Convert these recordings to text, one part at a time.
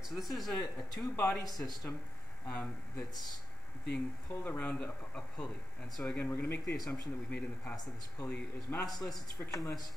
right, so this is a, a two-body system um, that's being pulled around a, a, pulley. And so again, we're going to make the assumption that we've made in the past that this pulley is massless, it's frictionless,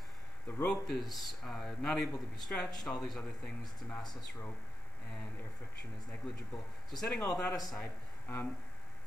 the rope is uh, not able to be stretched, all these other things, it's a massless rope, and air friction is negligible. So setting all that aside, um,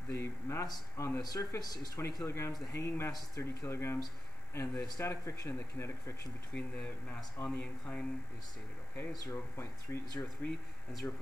the mass on the surface is 20 kilograms, the hanging mass is 30 kilograms, and the static friction and the kinetic friction between the mass on the incline is stated, okay? 0.303 and 0.01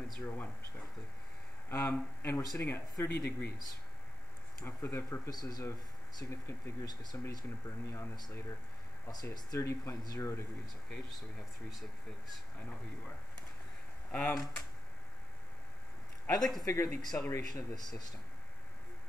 respectively. Um, and we're sitting at 30 degrees. Uh, for the purposes of significant figures, because somebody's going to burn me on this later, I'll say it's 30.0 degrees, okay? Just so we have three sig figs. I know who you are. Um, I'd like to figure out the acceleration of this system.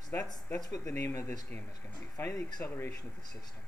So that's, that's what the name of this game is going to be. Find the acceleration of the system.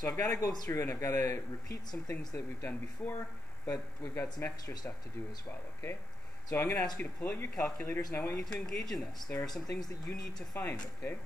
So I've got to go through and I've got to repeat some things that we've done before, but we've got some extra stuff to do as well, okay? So I'm going to ask you to pull out your calculators and I want you to engage in this. There are some things that you need to find, okay?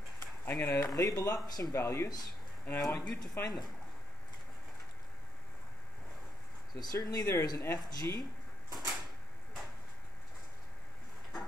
I'm going to label up some values and I want you to find them. So certainly there is an FG.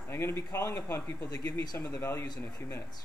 I'm going to be calling upon people to give me some of the values in a few minutes.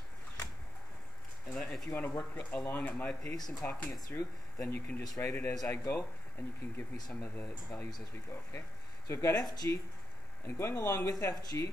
And if you want to work along at my pace and talking it through, then you can just write it as I go, and you can give me some of the values as we go, okay? So we've got FG, and going along with FG,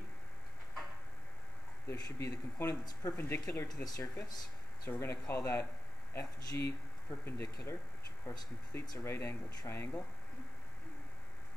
there should be the component that's perpendicular to the surface. So we're going to call that FG perpendicular, which of course completes a right angle triangle.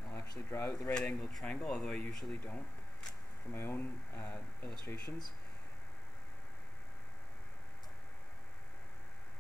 I'll actually draw out the right angle triangle, although I usually don't for my own uh, illustrations.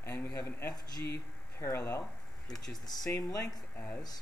And we have an FG parallel, which is the same length as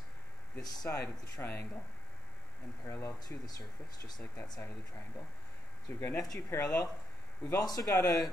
this side of the triangle and parallel to the surface, just like that side of the triangle. So we've got an FG parallel. We've also got a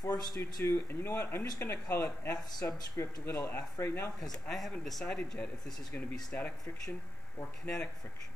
force due to, and you know what, I'm just going to call it F subscript little f right now because I haven't decided yet if this is going to be static friction or kinetic friction.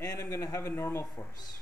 And I'm going to have a normal force.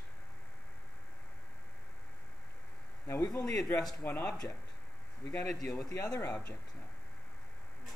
Now we've only addressed one object. We got to deal with the other object now.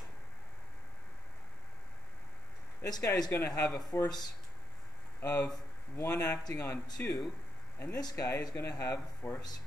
This guy is going to have a force of 1 acting on 2, and this guy is going to have a force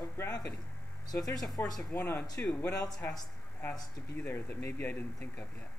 of gravity. So if there's a force of 1 on 2, what else has, has to be there that maybe I didn't think of yet?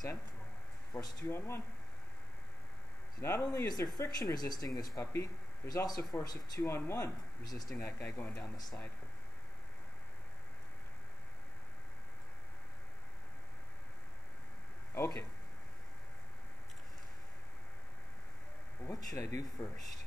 Sen? Force 2 on 1. So not only is there friction resisting this puppy, there's also force of 2 on 1 resisting that guy going down the slide. Okay. What should I do first?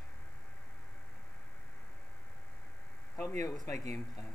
Help me out with my game plan.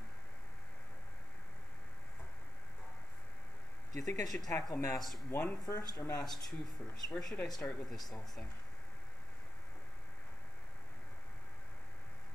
Do you think I should tackle mass 1 first or mass 2 first? Where should I start with this whole thing?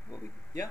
What we, yeah?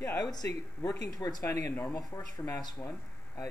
Yeah, I would say working towards finding a normal force for mass 1. Uh,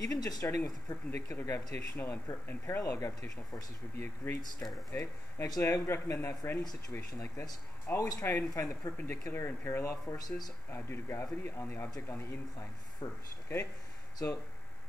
even just starting with the perpendicular gravitational and, per and, parallel gravitational forces would be a great start, okay? Actually, I would recommend that for any situation like this. Always try and find the perpendicular and parallel forces uh, due to gravity on the object on the incline first, okay? So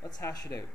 let's hash it out.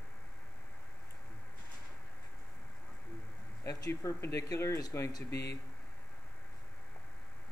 FG perpendicular is going to be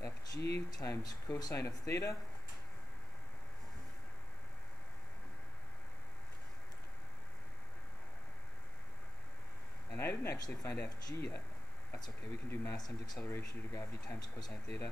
FG times cosine of theta And I didn't actually find FG yet. That's okay, we can do mass times acceleration due to gravity times cosine theta.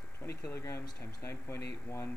So 20 kilograms times 9.81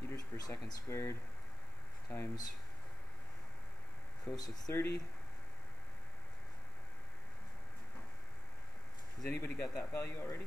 meters per second squared times cos of 30. Has anybody got that value already?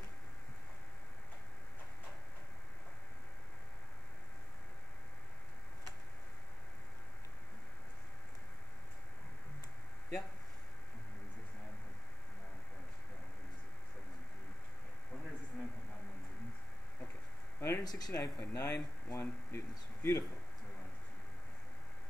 169.91 newtons. Beautiful.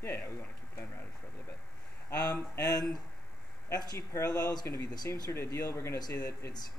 Yeah, we want to keep it unrouted for a little bit. Um, and FG parallel is going to be the same sort of deal. We're going to say that it's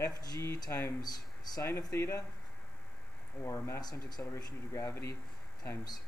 FG times sine of theta, or mass times acceleration due to gravity times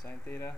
sine theta.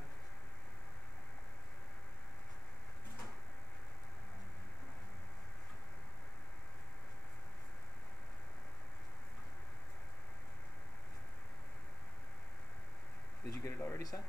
Did you get it already, son?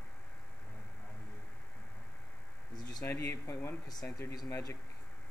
Is it just 98.1 because sine 30 is a magic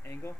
angle?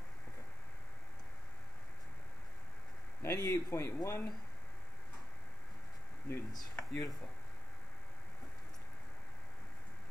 Okay. 98.1 newtons. Beautiful.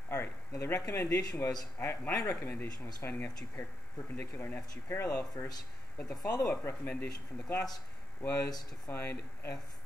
All right. Now the recommendation was, I, my recommendation was finding FG per perpendicular and FG parallel first, but the follow-up recommendation from the class was to find F,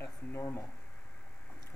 F normal.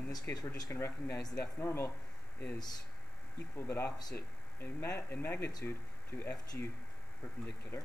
In this case, we're just going to recognize that F normal is equal but opposite in, ma in magnitude to FG perpendicular.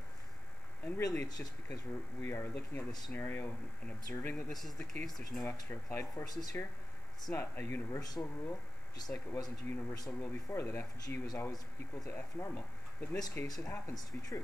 And really, it's just because we're, we are looking at this scenario and, and observing that this is the case. There's no extra applied forces here. It's not a universal rule, just like it wasn't a universal rule before that FG was always equal to F normal. But in this case, it happens to be true.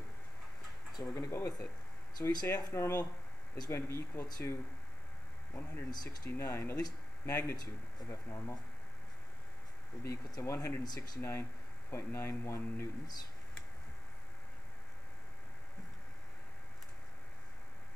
So we're going to go with it. So we say F normal is going to be equal to 169, at least magnitude of F normal will be equal to 169.91 newtons.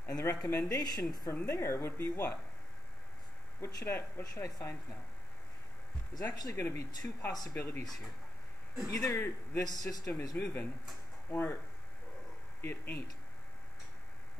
And the recommendation from there would be what? What should I what should I find now? There's actually going to be two possibilities here. Either this system is moving or it ain't.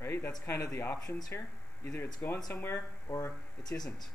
Right? That's kind of the options here. Either it's going somewhere or it isn't.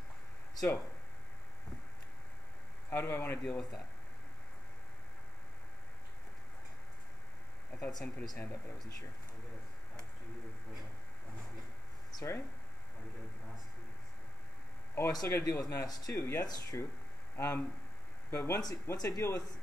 So, how do I want to deal with that? Thought Sen put his hand up, but I wasn't sure. Sorry? Oh, I still got to deal with mass two. Yeah, that's true. Um, but once once I deal with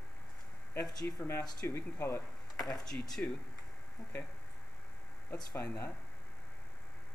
FG for mass two, we can call it FG2. Okay, let's find that.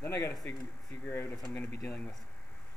Then I got to figure figure out if I'm going to be dealing with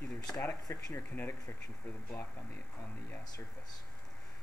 either static friction or kinetic friction for the block on the on the uh, surface.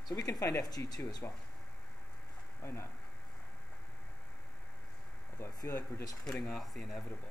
So we can find FG2 as well. Why not? Although I feel like we're just putting off the inevitable.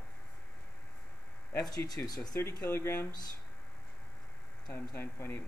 FG2, so 30 kilograms times 9.81.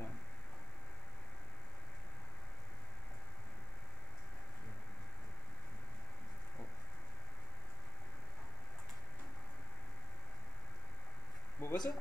What was it?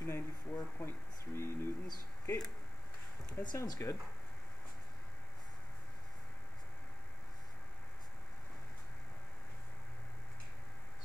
294.3 newtons. Okay, that sounds good.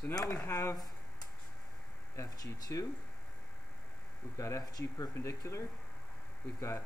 So now we have FG2, we've got FG perpendicular, we've got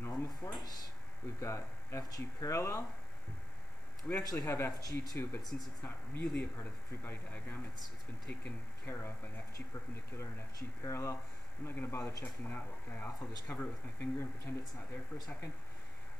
normal force, we've got FG parallel. We actually have FG2, but since it's not really a part of the free body diagram, it's, it's been taken care of by FG perpendicular and FG parallel. I'm not going to bother checking that guy off. I'll just cover it with my finger and pretend it's not there for a second.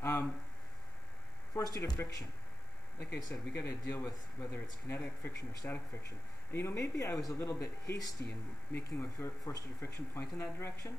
Um, force due to friction. Like I said, we got to deal with whether it's kinetic friction or static friction. And you know, maybe I was a little bit hasty in making a force to friction point in that direction.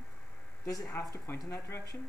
Does it have to point in that direction?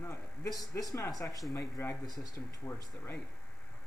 No. This this mass actually might drag the system towards the right.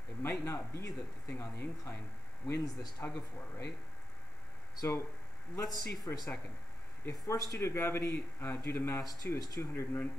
It might not be that the thing on the incline wins this tug of war, right? So let's see for a second. If force due to gravity uh, due to mass 2 is 294.3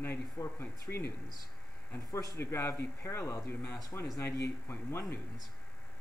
newtons, and the force due to gravity parallel due to mass 1 is 98.1 newtons,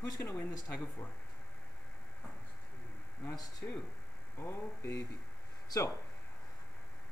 who's going to win this tug of war? Mass 2. Oh, baby. So,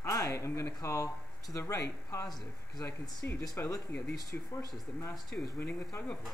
I am going to call to the right positive, because I can see just by looking at these two forces that mass 2 is winning the tug of war.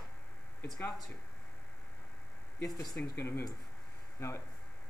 It's got to. If this thing's going to move. Now, it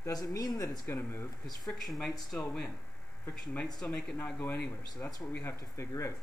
doesn't mean that it's going to move, because friction might still win. Friction might still make it not go anywhere, so that's what we have to figure out.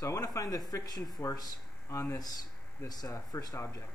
So I want to find the friction force on this, this uh, first object.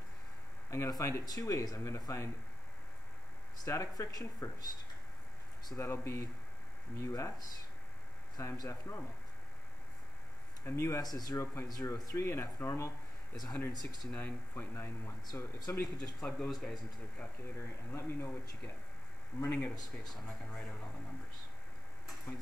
I'm going to find it two ways. I'm going to find static friction first. So that'll be mu s times F normal. And mu s is 0.03 and F normal is 169.91. So if somebody could just plug those guys into their calculator and let me know what you get. I'm running out of space, so I'm not going to write out all the numbers.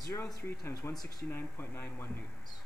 0.03 times 169.91 newtons.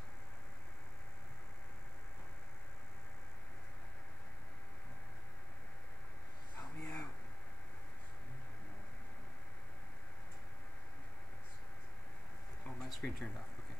Screen turned off. Okay.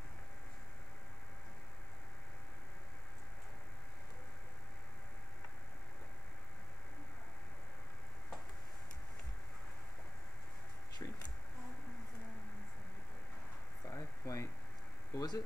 Shree. Five point. What was it?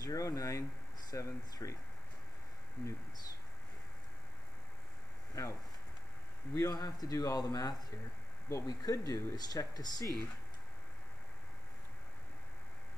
Zero nine seven three newtons. Now, we don't have to do all the math here. What we could do is check to see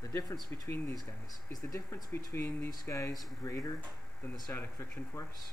the difference between these guys. Is the difference between these guys greater than the static friction force?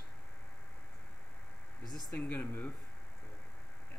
Is this thing going to move? Yeah.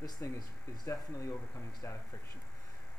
This thing is, is definitely overcoming static friction.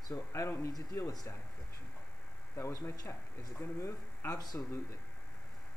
So I don't need to deal with static friction. That was my check. Is it going to move? Absolutely.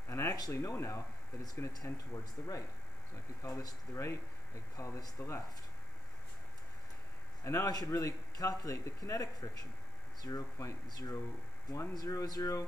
And I actually know now that it's going to tend towards the right. So I could call this to the right, I could call this the left. And now I should really calculate the kinetic friction. 0.0100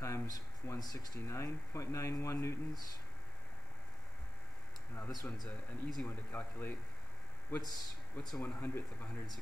times 169.91 newtons. Now this one's a, an easy one to calculate. What's what's a one hundredth of 169.91?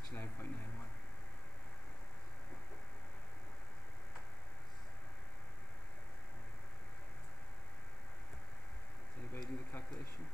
Does anybody do the calculation?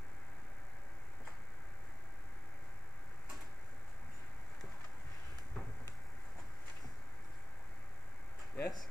Yes?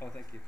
Oh, thank you.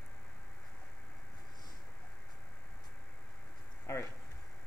All right.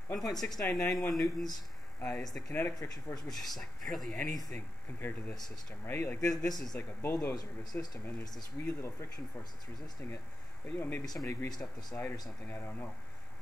1.6991 newtons uh, is the kinetic friction force, which is like barely anything compared to this system, right? Like this, this is like a bulldozer of a system, and there's this wee little friction force that's resisting it. But you know, maybe somebody greased up the slide or something. I don't know.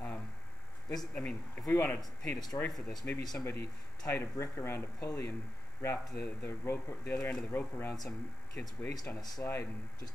Um, this, I mean, if we want to paint a story for this, maybe somebody tied a brick around a pulley and wrapped the, the rope, the other end of the rope around some kid's waist on a slide and just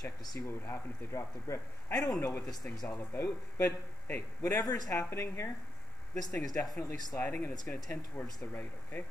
check to see what would happen if they dropped the brick. I don't know what this thing's all about, but hey, whatever is happening here, this thing is definitely sliding and it's going to tend towards the right. Okay,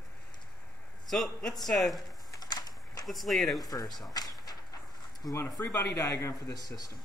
so let's uh, let's lay it out for ourselves. We want a free body diagram for this system.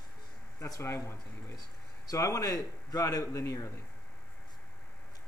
That's what I want, anyways. So I want to draw it out linearly.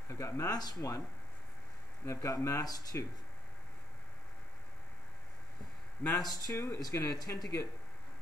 I've got mass one, and I've got mass two. Mass 2 is going to tend to get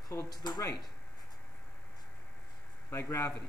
pulled to the right by gravity.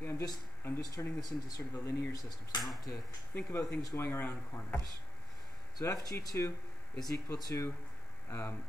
Okay, I'm just I'm just turning this into sort of a linear system, so I don't have to think about things going around corners. So Fg2 is equal to um,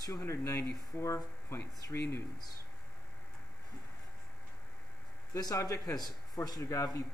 294.3 newtons. This object has force to gravity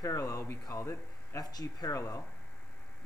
parallel, we called it, Fg parallel.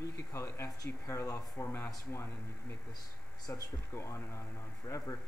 You could call it Fg parallel for mass 1, and you can make this subscript go on and on and on forever.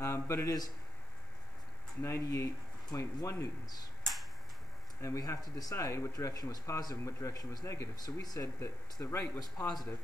Um, but it is 98.1 newtons. And we have to decide what direction was positive and what direction was negative. So we said that to the right was positive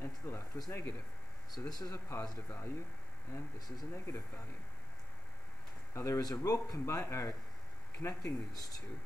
and to the left was negative. So this is a positive value and this is a negative value. Now there was a rope combi- uh, connecting these two.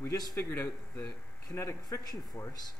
We just figured out the kinetic friction force,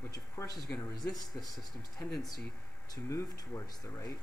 which of course is going to resist this system's tendency to move towards the right.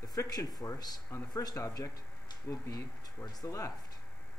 The friction force on the first object will be towards the left.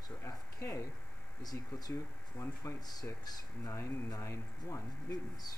So Fk is equal to 1.6991 newtons.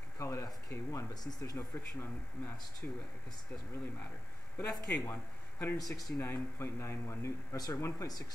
You could call it Fk1, but since there's no friction on mass 2, I guess it doesn't really matter. But Fk1, 169.91 newton, or sorry, 1.6991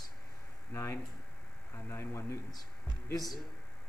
newtons. Is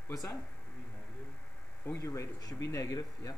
what's that? Oh, you're right. It should be negative. Yeah.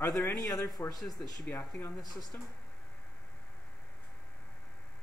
Are there any other forces that should be acting on this system?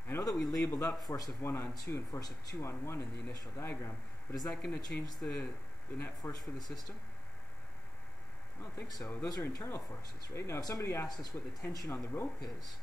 I know that we labeled up force of 1 on 2 and force of 2 on 1 in the initial diagram, but is that going to change the, the net force for the system? I don't think so. Those are internal forces, right? Now, if somebody asks us what the tension on the rope is,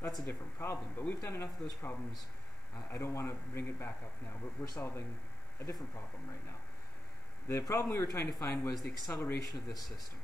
that's a different problem. But we've done enough of those problems. Uh, I don't want to bring it back up now. We're, we're solving a different problem right now. The problem we were trying to find was the acceleration of this system.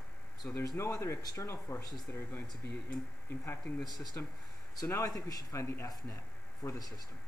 So there's no other external forces that are going to be in, impacting this system. So now I think we should find the F net for the system.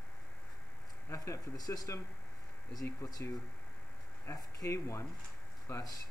F net for the system is equal to Fk1 plus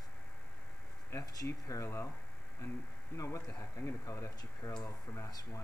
Fg parallel, and you know what the heck, I'm going to call it Fg parallel for mass 1,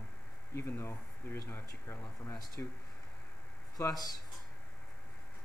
even though there is no Fg parallel for mass 2, plus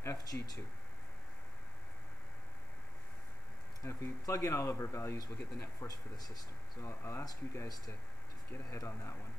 Fg2. And if we plug in all of our values, we'll get the net force for the system. So I'll, I'll ask you guys to, to get ahead on that one.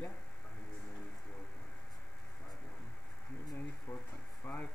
Yeah, 194.51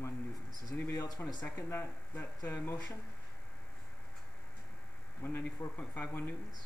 newtons. Does anybody else want to second that, that uh, motion? 194.51 newtons?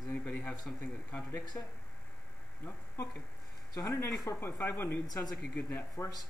Does anybody have something that contradicts it? No? Okay. So 194.51 newtons sounds like a good net force.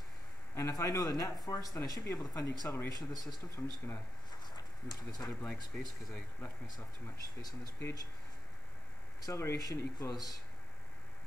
And if I know the net force, then I should be able to find the acceleration of the system. So I'm just going to move to this other blank space because I left myself too much space on this page. Acceleration equals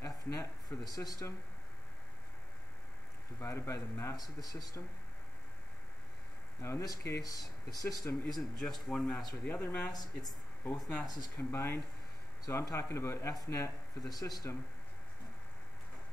F net for the system divided by the mass of the system. Now in this case, the system isn't just one mass or the other mass, it's both masses combined. So I'm talking about F net for the system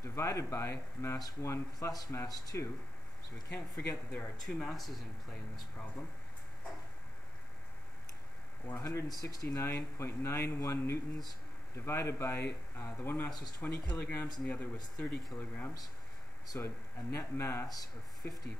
divided by mass 1 plus mass 2. So we can't forget that there are two masses in play in this problem. Or 169.91 newtons divided by uh, the one mass was 20 kilograms and the other was 30 kilograms. So a, a net mass of 50.0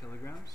kilograms.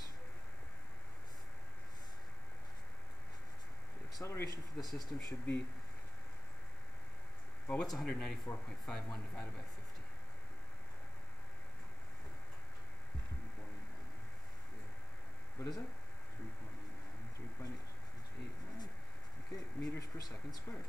The acceleration for the system should be, well, what's 194.51 divided by 50? What is it? 3.89. Okay, meters per second squared.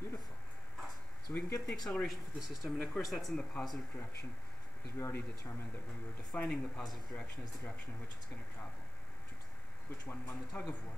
Beautiful. So we can get the acceleration for the system, and of course that's in the positive direction because we already determined that we were defining the positive direction as the direction in which it's going to travel, which, one won the tug of war.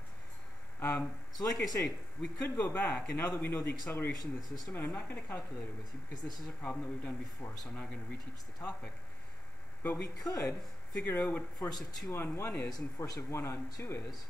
Um, so like I say, we could go back, and now that we know the acceleration of the system, and I'm not going to calculate it with you because this is a problem that we've done before, so I'm not going to reteach the topic. But we could figure out what force of 2 on 1 is and force of 1 on 2 is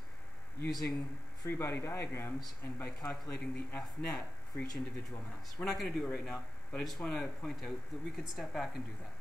using free body diagrams and by calculating the F net for each individual mass. We're not going to do it right now, but I just want to point out that we could step back and do that.